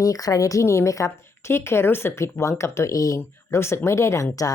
มีใครในที่นี้ไหมครับ ที่เคยรู้สึกผิดหวังกับตัวเอง รู้สึกไม่ได้ดังใจ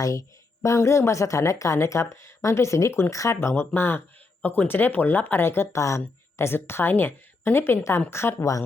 บางเรื่องบางสถานการณ์นะครับ มันเป็นสิ่งที่คุณคาดหวังมากๆว่าคุณจะได้ผลลัพธ์อะไรก็ตาม แต่สุดท้ายเนี่ยมันไม่เป็นตามคาดหวัง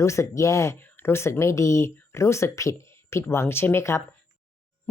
รู้สึกแย่ รู้สึกไม่ดี รู้สึกผิด ผิดหวังใช่ไหมครับ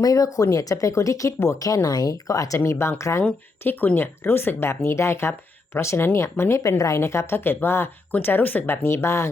ไม่ว่าคุณเนี่ยจะเป็นคนที่คิดบวกแค่ไหน ก็อาจจะมีบางครั้งที่คุณเนี่ยรู้สึกแบบนี้ได้ครับ เพราะฉะนั้นเนี่ยมันไม่เป็นไรนะครับ ถ้าเกิดว่าคุณจะรู้สึกแบบนี้บ้าง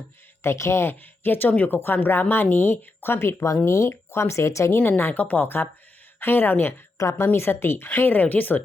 แต่แค่อย่าจมอยู่กับความดราม่านี้ ความผิดหวังนี้ ความเสียใจนี้นานๆก็พอครับ ให้เราเนี่ยกลับมามีสติให้เร็วที่สุด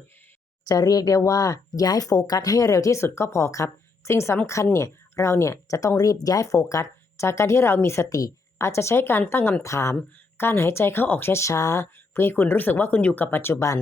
จะเรียกได้ว่าย้ายโฟกัสให้เร็วที่สุดก็พอครับ สิ่งสำคัญเนี่ยเราเนี่ยจะต้องรีบย้ายโฟกัส จากการที่เรามีสติ อาจจะใช้การตั้งคำถาม การหายใจเข้าออกช้าๆเพื่อให้คุณรู้สึกว่าคุณอยู่กับปัจจุบัน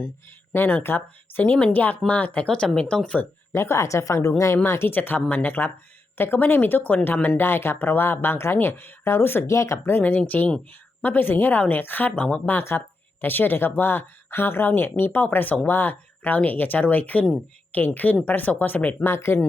แน่นอนครับ สิ่งนี้มันยากมากแต่ก็จำเป็นต้องฝึก และก็อาจจะฟังดูง่ายมากที่จะทำมันนะครับ แต่ก็ไม่ได้มีทุกคนทำมันได้ครับ เพราะว่าบางครั้งเนี่ยเรารู้สึกแย่กับเรื่องนั้นจริง ๆ มันเป็นสิ่งที่เราเนี่ยคาดหวังมากๆครับ แต่เชื่อเถอะครับว่า หากเราเนี่ยมีเป้าประสงค์ว่าเราเนี่ยอยากจะรวยขึ้น เก่งขึ้นประสบความสำเร็จมากขึ้น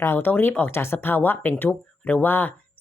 เราต้องรีบออกจากสภาวะเป็นทุกข์หรือว่า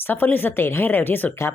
suffering state ให้เร็วที่สุดครับ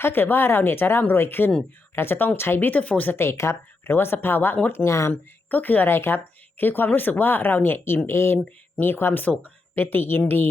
ถ้าเกิดว่าเราเนี่ยจะร่ำรวยขึ้น เราจะต้องใช้ beautiful state ครับ หรือว่าสภาวะงดงาม ก็คืออะไรครับ คือความรู้สึกว่าเราเนี่ยอิ่มเอม มีความสุขเปติยินดี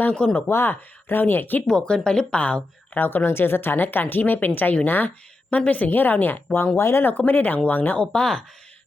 บางคนบอกว่าเราเนี่ยคิดบวกเกินไปหรือเปล่า เรากำลังเจอสถานการณ์ที่ไม่เป็นใจอยู่นะ มันเป็นสิ่งที่เราเนี่ยวางไว้แล้วเราก็ไม่ได้ดังหวังนะโอป้า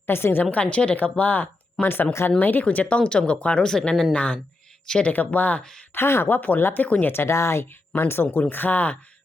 แต่สิ่งสำคัญเชื่อเถอะครับว่า มันสำคัญไหมที่คุณจะต้องจมกับความรู้สึกนั้นนานๆ เชื่อเถอะครับว่า ถ้าหากว่าผลลัพธ์ที่คุณอยากจะได้ มันส่งคุณค่า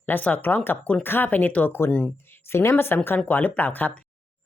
และสอดคล้องกับคุณค่าไปในตัวคุณ สิ่งนั้นมันสำคัญกว่าหรือเปล่าครับ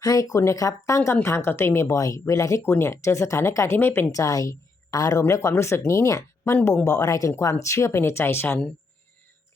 ให้คุณนะครับตั้งคำถามกับตัวเองบ่อย เวลาที่คุณเนี่ยเจอสถานการณ์ที่ไม่เป็นใจ อารมณ์และความรู้สึกนี้เนี่ยมันบ่งบอกอะไรถึงความเชื่อไปในใจฉัน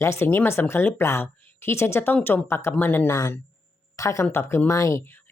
และสิ่งนี้มันสำคัญหรือเปล่า ที่ฉันจะต้องจมปักกับมันนานๆ ถ้าคำตอบคือไม่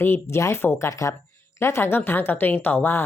รีบย้ายโฟกัสครับ และถามคำถามกับตัวเองต่อว่า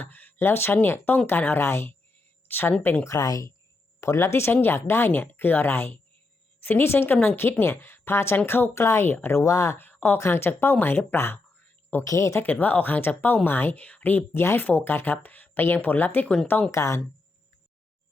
แล้วฉันเนี่ยต้องการอะไร ฉันเป็นใคร ผลลัพธ์ที่ฉันอยากได้เนี่ยคืออะไร สิ่งที่ฉันกำลังคิดเนี่ยพาฉันเข้าใกล้หรือว่าออกห่างจากเป้าหมายหรือเปล่า โอเค ถ้าเกิดว่าออกห่างจากเป้าหมาย รีบย้ายโฟกัสครับ ไปยังผลลัพธ์ที่คุณต้องการ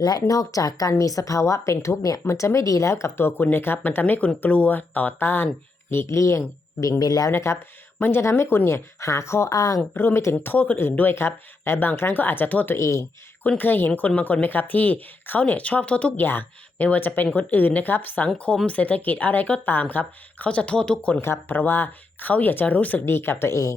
และนอกจากการมีสภาวะเป็นทุกข์เนี่ย มันจะไม่ดีแล้วกับตัวคุณนะครับ มันทำให้คุณกลัวต่อต้าน หลีกเลี่ยง เบี่ยงเบนแล้วนะครับ มันจะทำให้คุณเนี่ยหาข้ออ้างรวมไปถึงโทษคนอื่นด้วยครับ และบางครั้งก็อาจจะโทษตัวเอง คุณเคยเห็นคนบางคนไหมครับที่เขาเนี่ยชอบโทษทุกอย่าง ไม่ว่าจะเป็นคนอื่นนะครับ สังคมเศรษฐกิจอะไรก็ตามครับ เขาจะโทษทุกคนครับ เพราะว่าเขาอยากจะรู้สึกดีกับตัวเอง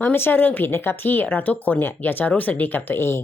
มันไม่ใช่เรื่องผิดนะครับที่เราทุกคนเนี่ยอยากจะรู้สึกดีกับตัวเอง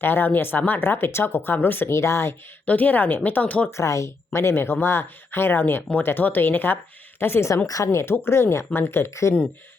แต่เราเนี่ยสามารถรับผิดชอบกับความรู้สึกนี้ได้ โดยที่เราเนี่ยไม่ต้องโทษใคร ไม่ได้หมายความว่าให้เราเนี่ยมัวแต่โทษตัวเองนะครับ แต่สิ่งสำคัญเนี่ยทุกเรื่องเนี่ยมันเกิดขึ้น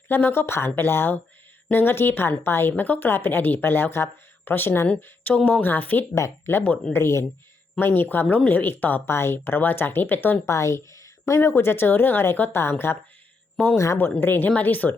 แล้วมันก็ผ่านไปแล้วหนึ่งนาทีผ่านไปมันก็กลายเป็นอดีตไปแล้วครับ เพราะฉะนั้นจงมองหาฟีดแบ็กและบทเรียน ไม่มีความล้มเหลวอีกต่อไป เพราะว่าจากนี้เป็นต้นไป ไม่ว่าคุณจะเจอเรื่องอะไรก็ตามครับ มองหาบทเรียนให้มากที่สุด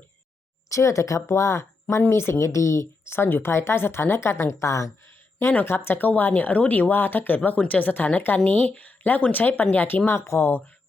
เชื่อแต่ครับว่ามันมีสิ่งดีๆซ่อนอยู่ภายใต้สถานการณ์ต่างๆ แน่นอนครับจักรวาลเนี่ยรู้ดีว่าถ้าเกิดว่าคุณเจอสถานการณ์นี้ และคุณใช้ปัญญาที่มากพอ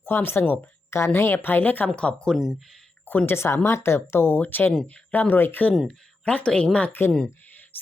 ความสงบ การให้อภัยและคำขอบคุณ คุณจะสามารถเติบโต เช่น ร่ำรวยขึ้น รักตัวเองมากขึ้น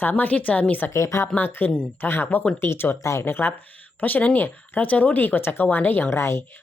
สามารถที่จะมีศักยภาพมากขึ้น ถ้าหากว่าคุณตีโจทย์แตกนะครับ เพราะฉะนั้นเนี่ยเราจะรู้ดีกว่าจักรวาลได้อย่างไร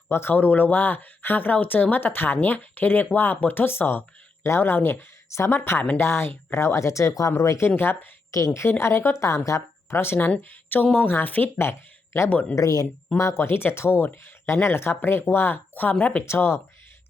ว่าเขารู้แล้วว่า หากเราเจอมาตรฐานเนี้ยที่เรียกว่าบททดสอบ แล้วเราเนี่ยสามารถผ่านมันได้ เราอาจจะเจอความรวยขึ้นครับ เก่งขึ้นอะไรก็ตามครับ เพราะฉะนั้นจงมองหาฟีดแบ็กและบทเรียนมากกว่าที่จะโทษ และนั่นแหละครับ เรียกว่าความรับผิดชอบ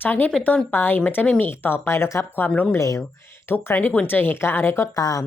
จากนี้เป็นต้นไปมันจะไม่มีอีกต่อไปแล้วครับ ความล้มเหลว ทุกครั้งที่คุณเจอเหตุการณ์อะไรก็ตาม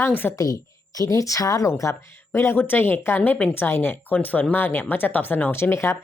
ตั้งสติคิดให้ช้าลงครับ เวลาคุณเจอเหตุการณ์ไม่เป็นใจเนี่ย คนส่วนมากเนี่ยมักจะตอบสนองใช่ไหมครับ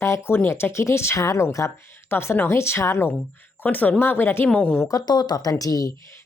แต่คุณเนี่ยจะคิดให้ช้าลงครับ ตอบสนองให้ช้าลง คนส่วนมากเวลาที่โมโหก็โต้ตอบทันที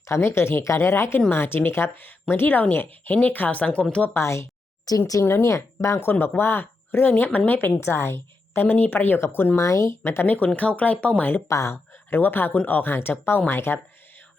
ทำให้เกิดเหตุการณ์ร้ายๆขึ้นมาจริงไหมครับ เหมือนที่เราเนี่ยเห็นในข่าวสังคมทั่วไป จริง ๆ แล้วเนี่ยบางคนบอกว่าเรื่องนี้มันไม่เป็นใจ แต่มันมีประโยชน์กับคุณไหม มันทำให้คุณเข้าใกล้เป้าหมายหรือเปล่า หรือว่าพาคุณออกห่างจากเป้าหมายครับ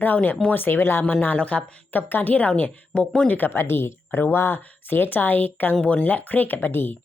เราเนี่ยมัวเสียเวลามานานแล้วครับ กับการที่เราเนี่ยบกมุ่นอยู่กับอดีต หรือว่าเสียใจ กังวลและเครียดกับอดีต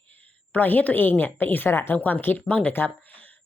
ปล่อยให้ตัวเองเนี่ยเป็นอิสระทางความคิดบ้างเถอะครับ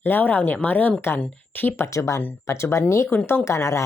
แล้วเราเนี่ยมาเริ่มกันที่ปัจจุบัน ปัจจุบันนี้คุณต้องการอะไร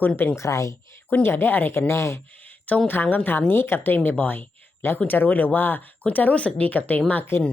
คุณเป็นใคร คุณอยากได้อะไรกันแน่ จงถามคำถามนี้กับตัวเองบ่อยๆ แล้วคุณจะรู้เลยว่าคุณจะรู้สึกดีกับตัวเองมากขึ้น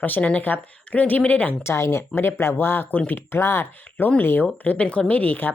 เพราะฉะนั้นนะครับ เรื่องที่ไม่ได้ดั่งใจเนี่ยไม่ได้แปลว่าคุณผิดพลาด ล้มเหลว หรือเป็นคนไม่ดีครับ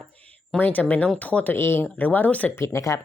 ไม่จำเป็นต้องโทษตัวเอง หรือว่ารู้สึกผิดนะครับ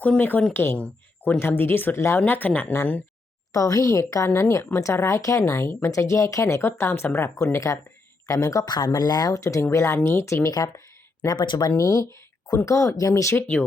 คุณเป็นคนเก่ง คุณทำดีที่สุดแล้วณขณะนั้น ต่อให้เหตุการณ์นั้นเนี่ยมันจะร้ายแค่ไหน มันจะแย่แค่ไหนก็ตามสำหรับคุณนะครับ แต่มันก็ผ่านมาแล้วจนถึงเวลานี้จริงไหมครับ ณ ปัจจุบันนี้คุณก็ยังมีชีวิตอยู่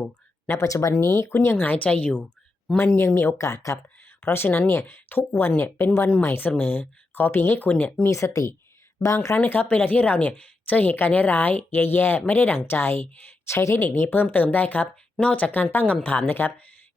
ณ ปัจจุบันนี้คุณยังหายใจอยู่ มันยังมีโอกาสครับ เพราะฉะนั้นเนี่ยทุกวันเนี่ยเป็นวันใหม่เสมอ ขอเพียงให้คุณเนี่ยมีสติ บางครั้งนะครับเวลาที่เราเนี่ยเจอเหตุการณ์ร้ายแย่ๆไม่ได้ดั่งใจ ใช้เทคนิคนี้เพิ่มเติมได้ครับ นอกจากการตั้งคำถามนะครับ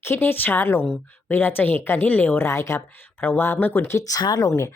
คิดให้ช้าลง เวลาเจอเหตุการณ์ที่เลวร้ายครับ เพราะว่าเมื่อคุณคิดช้าลงเนี่ย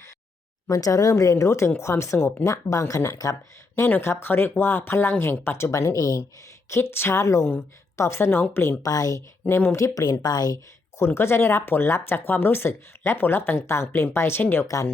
มันจะเริ่มเรียนรู้ถึงความสงบณบางขณะครับ แน่นอนครับเขาเรียกว่าพลังแห่งปัจจุบันนั่นเอง คิดช้าลง ตอบสนองเปลี่ยนไป ในมุมที่เปลี่ยนไป คุณก็จะได้รับผลลัพธ์จากความรู้สึก และผลลัพธ์ต่างๆ เปลี่ยนไปเช่นเดียวกัน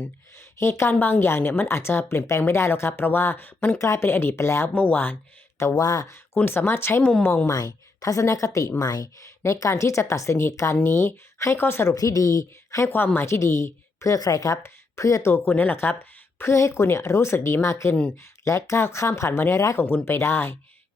เหตุการณ์บางอย่างเนี่ยมันอาจจะเปลี่ยนแปลงไม่ได้แล้วครับ เพราะว่ามันกลายเป็นอดีตไปแล้วเมื่อวาน แต่ว่าคุณสามารถใช้มุมมองใหม่ ทัศนคติใหม่ ในการที่จะตัดสินเหตุการณ์นี้ ให้ข้อสรุปที่ดี ให้ความหมายที่ดี เพื่อใครครับ เพื่อตัวคุณนั่นแหละครับ เพื่อให้คุณเนี่ยรู้สึกดีมากขึ้น และก้าวข้ามผ่านวันร้ายของคุณไปได้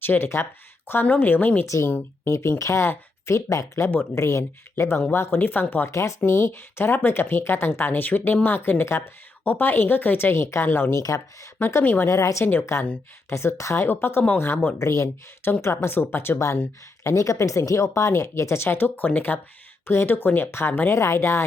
เชื่อเถอะครับ ความล้มเหลวไม่มีจริง มีเพียงแค่ ฟีดแบ็กและบทเรียน และหวังว่าคนที่ฟังพอดแคสต์นี้ จะรับมือกับเหตุการณ์ต่างๆ ในชีวิตได้มากขึ้นนะครับ โอป้าเองก็เคยเจอเหตุการณ์เหล่านี้ครับ มันก็มีวันร้ายเช่นเดียวกัน แต่สุดท้ายโอป้าก็มองหาบทเรียน จนกลับมาสู่ปัจจุบัน และนี่ก็เป็นสิ่งที่โอป้าเนี่ยอยากจะแชร์ทุกคนนะครับ เพื่อให้ทุกคนเนี่ยผ่านมาได้ร้ายได้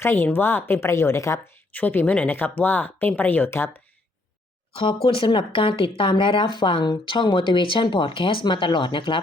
ใครเห็นว่าเป็นประโยชน์นะครับ ช่วยพิมพ์ให้หน่อยนะครับว่าเป็นประโยชน์ครับขอบคุณสำหรับการติดตามและรับฟังช่อง Motivation Podcast มาตลอดนะครับ